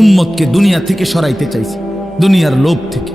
উম্মতকে দুনিয়া থেকে সরাইতে চাইছে, দুনিয়ার লোভ থেকে।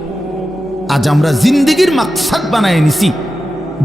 আজ আমরা জিন্দিগির মাকসাদ বানায় নিছি।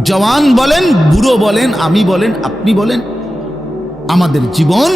জওয়ান বলেন, বুড়ো বলেন, আমি বলেন, আপনি বলেন। আমাদের জীবন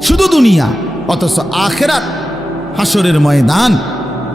শুধু দুনিয়া, অথচ আখেরাত হাসরের ময়দান,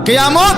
কেয়ামত,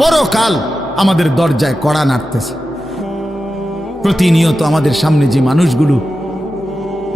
পরকাল আমাদের দরজায় কড়া নাড়তেছে। প্রতিনিয়ত আমাদের সামনে যে মানুষগুলো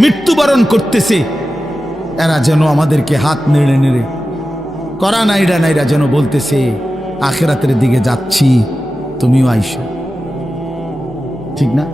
মৃত্যুবরণ করতেছে এরা যেন আমাদেরকে হাত নেড়ে নেড়ে করা নাইরা নাইরা যেন বলতেছে, আখেরাতের দিকে যাচ্ছি, তুমিও আইসো। ঠিক না?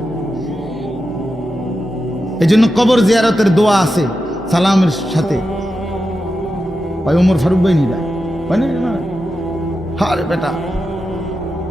এই জন্য কবর জিয়ারতের দোয়া আছে, সালামের সাথে। ভাই, ওমর ফারুক ভাই নিরা হয় না? হারে বেটা।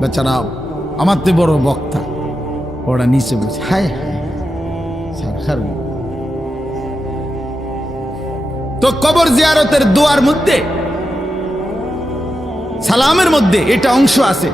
বেচারা, আমার তো বড় বক্তা। ওরা নিচে বলছে হায় হায় ছাড়। তো কবর জিয়ারতের দোয়ার মধ্যে, সালামের মধ্যে এটা অংশ আছে।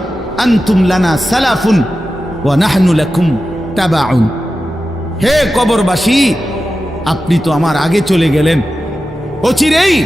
হে কবরবাসী, আপনি তো আমার আগে চলে গেলেন। অচিরেই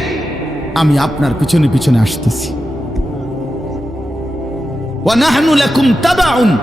আমি আপনার পিছনে পিছনে আসতেছি। লাকুম তাবাউন,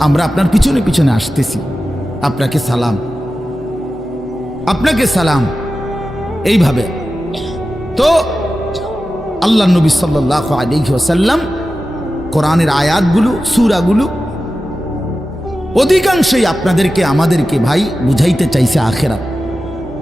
আমরা আপনার পিছনে পিছনে আসতেছি। আপনাকে সালাম। আপনাকে সালাম। এইভাবে। তো আল্লাহ নবী সাল্লাহ আলহ্লাম কোরআনের আয়াতগুলো, সুরাগুলো অধিকাংশই আপনাদেরকে, আমাদেরকে ভাই বুঝাইতে চাইছে আখেরাত,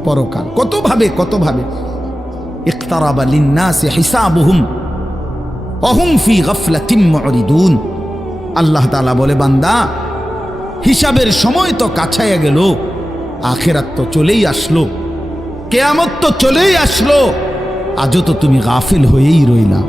পরকাল। কতভাবে কতভাবে? ইখতারাবা লিন্নাসি হিসাবুহুম অহুম ফি গফলাতিম মুরিদুন। আল্লাহ তাআলা বলে, বান্দা, হিসাবের সময় তো কাছাইয়া গেল, আখেরাত তো চলেই আসলো। কেয়ামত তো চলেই আসলো। আজও তো তুমি গাফিল হয়েই রইলা।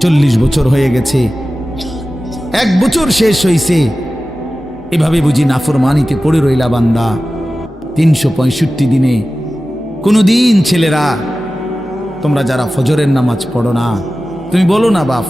চল্লিশ বছর হয়ে গেছে। এক বছর শেষ হইছে। এভাবে বুঝি নাফরমানিতে পড়ে রইলা বান্দা। তিনশো পঁয়ষট্টি দিনে। কোনোদিন ছেলেরা, তোমরা যারা ফজরের নামাজ পড়ো না, তুমি বলো না, বাপ,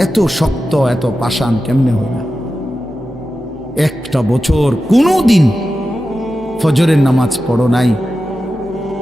এত শক্ত, এত পাষাণ কেমনে হইলা? একটা বছর কোনো দিন ফজরের নামাজ পড়ো নাই।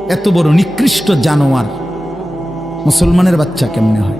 এত বড় নিকৃষ্ট জানোয়ার মুসলমানের বাচ্চা কেমনে হয়?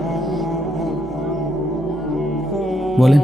বলেন,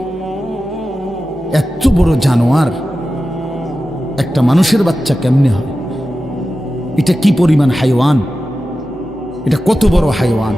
এত বড় জানোয়ার একটা মানুষের বাচ্চা কেমনে হয়? এটা কি পরিমাণ হাইওয়ান? এটা কত বড় হাইওয়ান?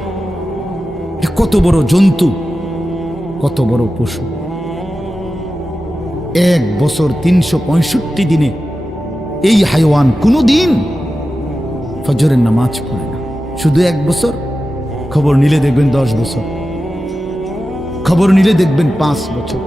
এটা কত বড় জন্তু? কত বড় পশু? এক বছর তিনশো পঁয়ষট্টি দিনে এই হাইওয়ান কোনো দিন ফজরের নামাজ পড়ে না। শুধু এক বছর? খবর নিলে দেখবেন দশ বছর। খবর নিলে দেখবেন পাঁচ বছর।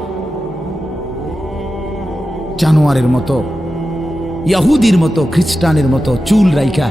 জানোয়ারের মতো, ইয়াহুদির মতো, খ্রিস্টানের মতো চুল রাইখা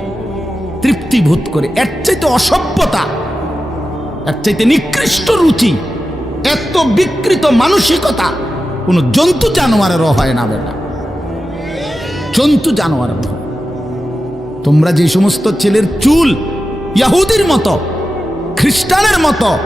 তৃপ্তি বোধ করে, এর চাইতে অসভ্যতা, এর চাইতে নিকৃষ্ট রুচি, এত বিকৃত মানসিকতা কোনো জন্তু জানোয়ারেরও হয় না বেটা। জন্তু জানোয়ার তোমরা যে সমস্ত ছেলের চুল ইয়াহুদির মতো, খ্রিস্টানের মতো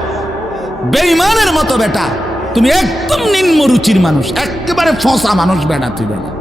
বেইমানের মতো বেটা, তুমি একদম নিম্ন রুচির মানুষ, একেবারে ফসা মানুষ বেটা তুই বেটা।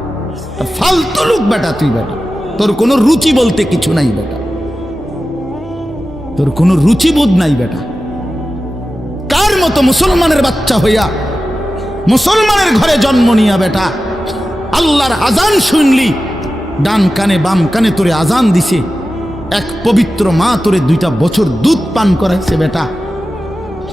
ফালতু লোক বেটা তুই বেটা। তোর কোনো রুচি বলতে কিছু নাই বেটা। তোর কোনো রুচিবোধ নাই বেটা। কার মতো মুসলমানের বাচ্চা হইয়া মুসলমানের ঘরে জন্ম নিয়া বেটা? আল্লাহর আজান শুনলি, ডান কানে বাম কানে তোরে আজান দিছে। এক পবিত্র মা তোরে দুইটা বছর দুধ পান করাইছে বেটা।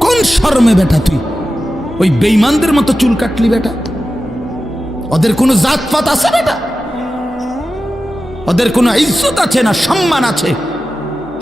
কোন শর্মে বেটা তুই? ওই বেইমানদের মতো চুল কাটলি বেটা। ওদের কোনো জাতপাত আছে বেটা? ওদের কোনো ইজ্জত আছে না সম্মান আছে?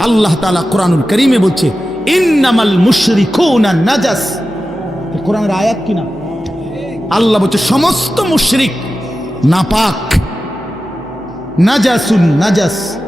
আল্লাহ তালা কোরআনুল করিমে বলছে, ইন্নামাল মুশরিকুনা নাজাস। কোরআনের আয়াত কিনা আল্লাহ বলছে, সমস্ত মুশরিক নাপাক। নাজাসুন, নাজাস।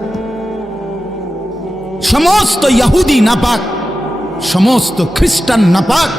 সমস্ত ইয়াহুদি নাপাক, সমস্ত খ্রিস্টান নাপাক,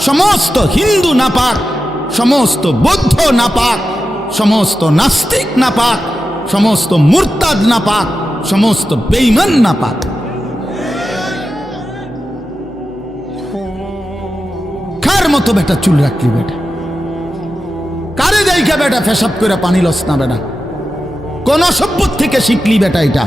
সমস্ত হিন্দু নাপাক, সমস্ত বৌদ্ধ নাপাক, সমস্ত নাস্তিক নাপাক, সমস্ত মুরতাদ নাপাক, সমস্ত বেইমান নাপাক। কার মতো বেটা চুল রাখলি বেটা? যাইকা বেটা, ফেসাব করে পানি লস না বেটা। কোন অসভ্য থেকে শিখলি বেটা এটা?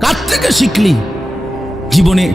কার থেকে শিখলি? জীবনে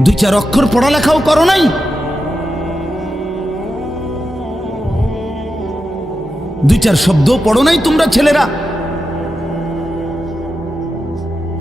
দুই চার অক্ষর পড়ালেখাও করো নাই? দুই চার শব্দ পড়ো নাই তোমরা ছেলেরা?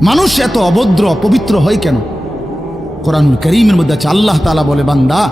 মানুষ এত অভদ্র, অপবিত্র হয় কেন? কোরআনুল করিমের মধ্যে আছে, আল্লাহ তালা বলে, বান্দা,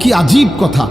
কি আজীব কথা।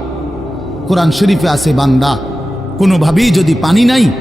কোরআন শরীফে আছে, বান্দা। কোনোভাবেই যদি পানি নাই,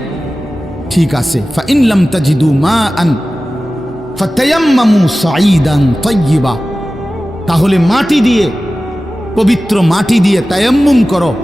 ঠিক আছে। তাহলে মাটি দিয়ে, পবিত্র মাটি দিয়ে তায়াম্মুম করো।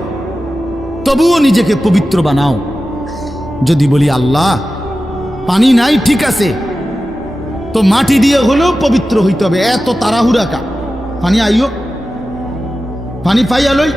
তবুও নিজেকে পবিত্র বানাও। যদি বলি, আল্লাহ, পানি নাই, ঠিক আছে। তো মাটি দিয়ে হলেও পবিত্র হইতে হবে। এত তাড়াহুড়া কা পানি আইও। পানি পাইয়া লই।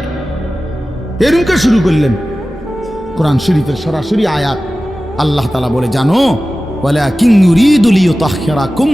এরমকে শুরু করলেন কোরআন শরীফের সরাসরি আয়াত আল্লাহ তালা বলে জানো বলে কুম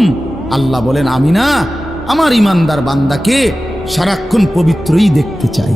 আল্লাহ বলেন আমি না আমার ইমানদার বান্দাকে সারাক্ষণ পবিত্রই দেখতে চাই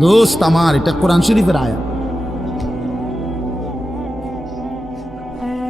দোস্ত আমার এটা কোরআন শরীফের আয়াত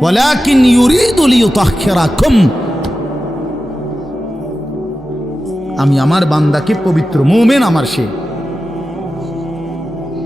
ولكن يريد ليطهركم আমি আমার বান্দাকে পবিত্র মোমেন আমার সে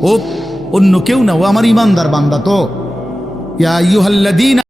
ও অন্য কেউ না ও আমার ইমানদার বান্দা তো। ইয়া আইয়ুহাল্লাযীনা